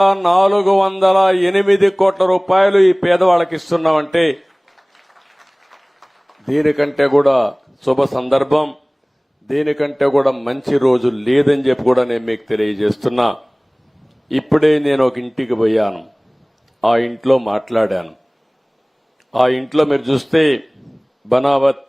నాలుగు వందల ఎనిమిది కోట్ల రూపాయలు ఈ పేదవాళ్ళకి ఇస్తున్నామంటే దీనికంటే కూడా శుభ సందర్భం దీనికంటే కూడా మంచి రోజు లేదని చెప్పి కూడా నేను మీకు తెలియజేస్తున్నా. ఇప్పుడే నేను ఒక ఇంటికి పోయాను. ఆ ఇంట్లో మాట్లాడాను. ఆ ఇంట్లో మీరు చూస్తే బనావత్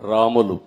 రాములు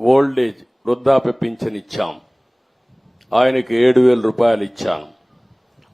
ఓల్డ్ ఏజ్ వృద్ధాప్య పింఛన్ ఇచ్చాం. ఆయనకి ఏడు వేల రూపాయలు ఇచ్చాను.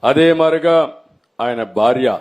అదే మారిగా ఆయన భార్య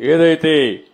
ఏదైతే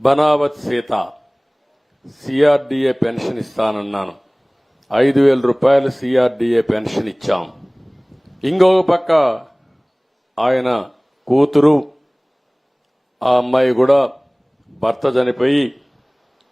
బనావత్ సీత సిఆర్డిఏ పెన్షన్ ఇస్తానన్నాను. ఐదు వేల రూపాయలు సిఆర్డిఏ పెన్షన్ ఇచ్చాం. ఇంకొక పక్క ఆయన కూతురు ఆ అమ్మాయి కూడా భర్త చనిపోయి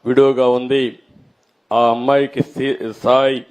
విడోగా ఉంది. ఆ అమ్మాయికి సాయి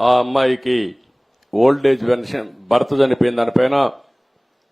ఆ అమ్మాయికి ఓల్డ్ ఏజ్ పెన్షన్ భర్త చనిపోయిన దానిపైన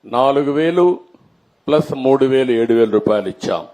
నాలుగు వేలు ప్లస్ మూడు వేలు ఏడు వేల రూపాయలు ఇచ్చాం.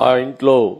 ఆ ఇంట్లో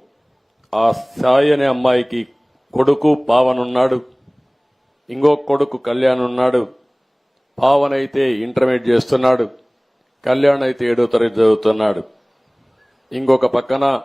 ఆ సాయి అనే అమ్మాయికి కొడుకు పావన్ ఉన్నాడు. ఇంకో కొడుకు కళ్యాణ్ ఉన్నాడు. పావన్ అయితే ఇంటర్మీడియట్ చేస్తున్నాడు. కళ్యాణ్ అయితే ఏడో తరగతి చదువుతున్నాడు. ఇంకొక పక్కన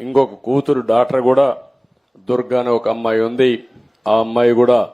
ఇంకొక కూతురు డాక్టర్ కూడా దుర్గా అనే ఒక అమ్మాయి ఉంది. ఆ అమ్మాయి కూడా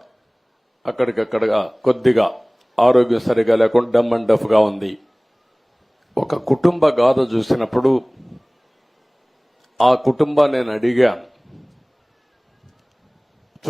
అక్కడికక్కడగా కొద్దిగా ఆరోగ్యం సరిగా లేకుండా డమ్ అండ్ డఫ్గా ఉంది. ఒక కుటుంబ గాథ చూసినప్పుడు ఆ కుటుంబాన్ని నేను అడిగాను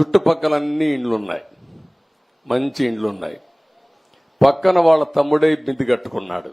చుట్టుపక్కల అన్ని ఇండ్లున్నాయి. మంచి ఇండ్లున్నాయి. పక్కన వాళ్ళ తమ్ముడే మిద్ది కట్టుకున్నాడు.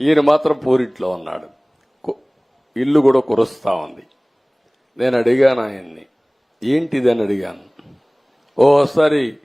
ఈయన మాత్రం పూరిట్లో ఉన్నాడు. ఇల్లు కూడా కురుస్తా ఉంది. నేను అడిగాను ఆయన్ని ఏంటిదని అడిగాను. ఓసారి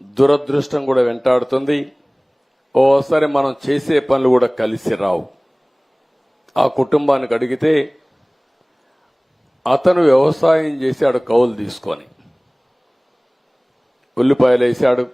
దురదృష్టం కూడా వెంటాడుతుంది. ఓసారి మనం చేసే పనులు కూడా కలిసి రావు. ఆ కుటుంబానికి అడిగితే అతను వ్యవసాయం చేశాడు కౌలు తీసుకొని. ఉల్లిపాయలు వేశాడు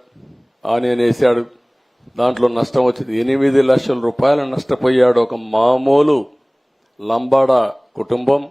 ఆనియన్ వేసాడు దాంట్లో నష్టం వచ్చింది. ఎనిమిది లక్షల రూపాయలు నష్టపోయాడు ఒక మామూలు లంబాడ కుటుంబం.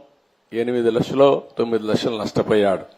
ఎనిమిది లక్షలు తొమ్మిది లక్షలు నష్టపోయాడు.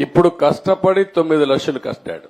ఇప్పుడు కష్టపడి తొమ్మిది లక్షలు కష్టాడు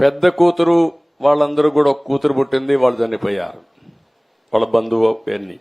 పెద్ద కూతురు వాళ్ళందరూ కూడా ఒక కూతురు పుట్టింది వాళ్ళు చనిపోయారు. వాళ్ళ బంధువు పేర్ని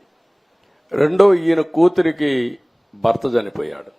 రెండో ఈయన కూతురికి భర్త చనిపోయాడు.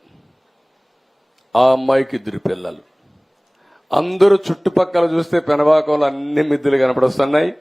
ఆ అమ్మాయికి ఇద్దరు పిల్లలు. అందరూ చుట్టుపక్కల చూస్తే పెనవాకంలో అన్ని మిద్దెలు కనపడొస్తున్నాయి.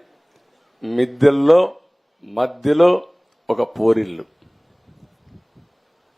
మిద్దెల్లో మధ్యలో ఒక పోరిల్లు.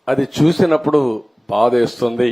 అది చూసినప్పుడు బాధేస్తుంది.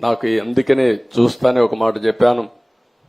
నాకు అందుకనే చూస్తానే ఒక మాట చెప్పాను.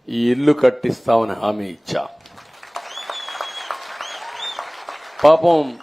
ఈ ఇల్లు కట్టిస్తామని హామీ ఇచ్చా. పాపం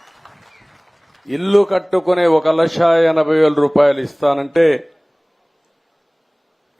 ఇల్లు కట్టుకునే ఒక లక్ష ఎనభై వేల రూపాయలు ఇస్తానంటే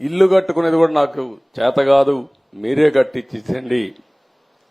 ఇల్లు కట్టుకునేది కూడా నాకు చేత కాదు మీరే కట్టించండి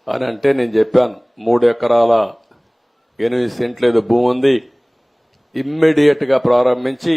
అని అంటే నేను చెప్పాను. మూడు ఎకరాల ఎనిమిది సెంట్లు ఏదో భూమి ఉంది ఇమ్మీడియట్గా ప్రారంభించి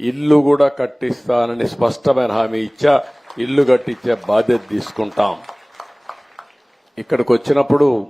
ఇల్లు కూడా కట్టిస్తానని స్పష్టమైన హామీ ఇచ్చా ఇల్లు కట్టించే బాధ్యత తీసుకుంటాం. ఇక్కడికి వచ్చినప్పుడు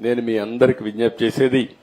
నేను మీ అందరికి విజ్ఞప్తి చేసేది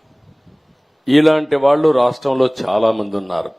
ఇలాంటి వాళ్ళు రాష్ట్రంలో చాలా మంది ఉన్నారు.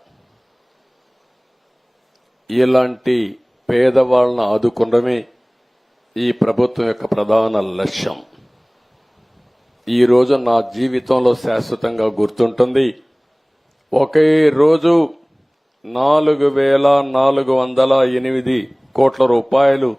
ఇలాంటి పేదవాళ్ళను ఆదుకోవడమే ఈ ప్రభుత్వం యొక్క ప్రధాన లక్ష్యం. ఈ రోజు నా జీవితంలో శాశ్వతంగా గుర్తుంటుంది ఒకే రోజు నాలుగు వేల నాలుగు వందల ఎనిమిది కోట్ల రూపాయలు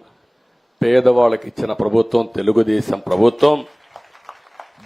పేదవాళ్ళకి ఇచ్చిన ప్రభుత్వం తెలుగుదేశం ప్రభుత్వం.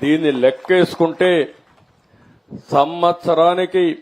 దీన్ని లెక్కేసుకుంటే సంవత్సరానికి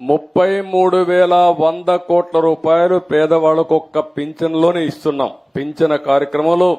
ముప్పై మూడు వేల వంద కోట్ల రూపాయలు పేదవాళ్ళకు ఒక్క పింఛన్లోనే ఇస్తున్నాం. పింఛన కార్యక్రమంలో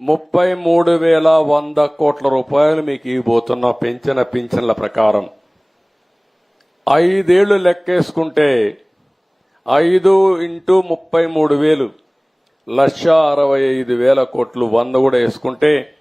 ముప్పై మూడు వేల వంద కోట్ల రూపాయలు మీకు ఇవ్వబోతున్న పెంచిన పింఛన్ల ప్రకారం. ఐదేళ్ళు లెక్కేసుకుంటే ఐదు ఇంటూ ముప్పై మూడు వేలు. లక్ష అరవై ఐదు వేల కోట్లు వంద కూడా వేసుకుంటే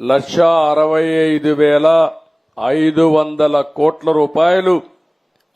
లక్ష అరవై ఐదు వేల ఐదు వందల కోట్ల రూపాయలు.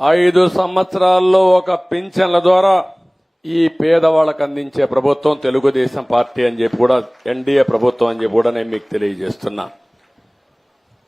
ఐదు సంవత్సరాల్లో ఒక పింఛన్ల ద్వారా ఈ పేదవాళ్ళకు అందించే ప్రభుత్వం తెలుగుదేశం పార్టీ అని చెప్పి కూడా ఎన్డీఏ ప్రభుత్వం అని చెప్పి కూడా నేను మీకు తెలియజేస్తున్నా.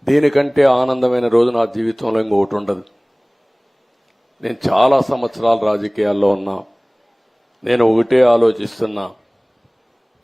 దీనికంటే ఆనందమైన రోజు నా జీవితంలో ఇంకొకటి ఉండదు. నేను చాలా సంవత్సరాలు రాజకీయాల్లో ఉన్నా. నేను ఒకటే ఆలోచిస్తున్నా.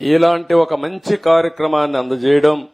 ఇలాంటి ఒక మంచి కార్యక్రమాన్ని అందజేయడం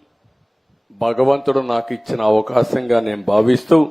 భగవంతుడు నాకు ఇచ్చిన అవకాశంగా నేను భావిస్తూ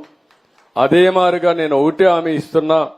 అదే మారిగా నేను ఒకటే హామీ ఇస్తున్నా.